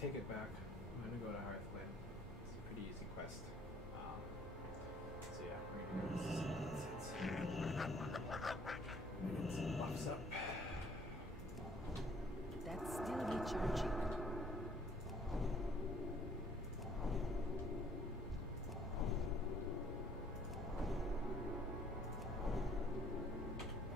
take it back.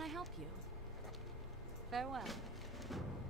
can I help you? Farewell.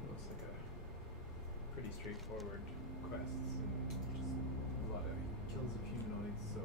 Looks like a pretty straightforward quest and just a lot of kills of humanoids, so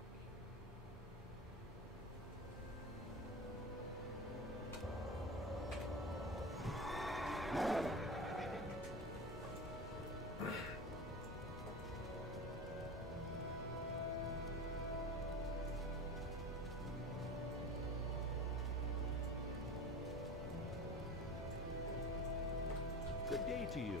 Good day to you.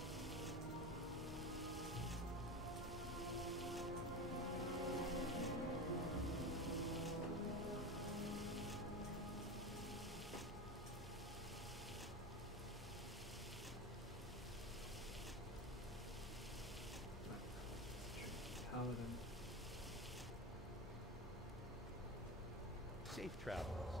safe travels.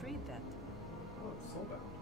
Trade that. Oh, soulbound.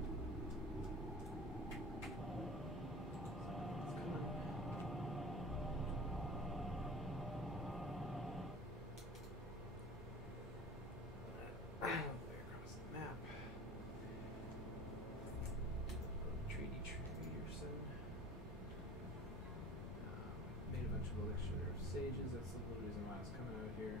Sages. That's the whole reason why I was coming out here.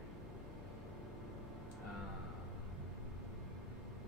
Uh,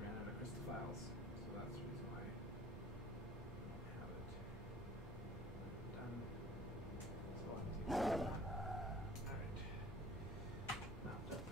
ran out of crystal vials, so that's the reason why I don't have it done. So I'll have to. Alright. Up.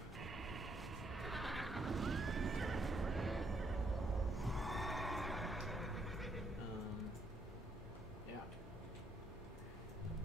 Um, yeah.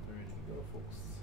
To go, folks.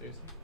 Seriously?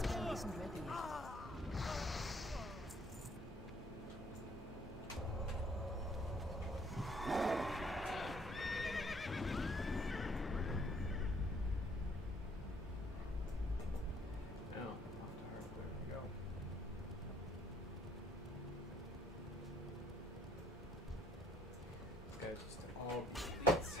head. Oh, please.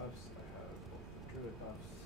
buffs. I have good buffs.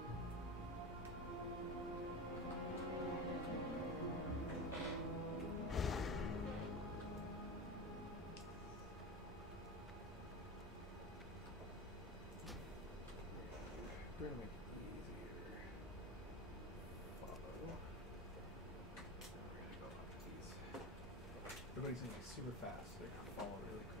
everybody's going to be super fast. They're going to follow really quick.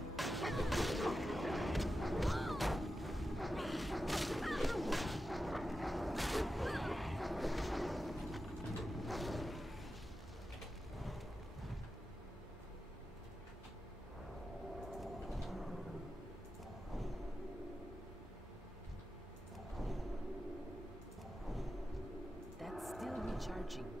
Charging.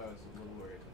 I was a little worried.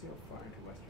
Seal fire to Western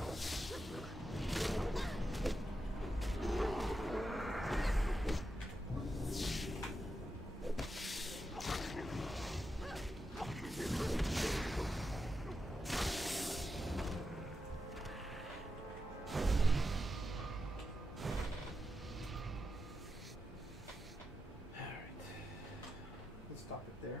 stop it there.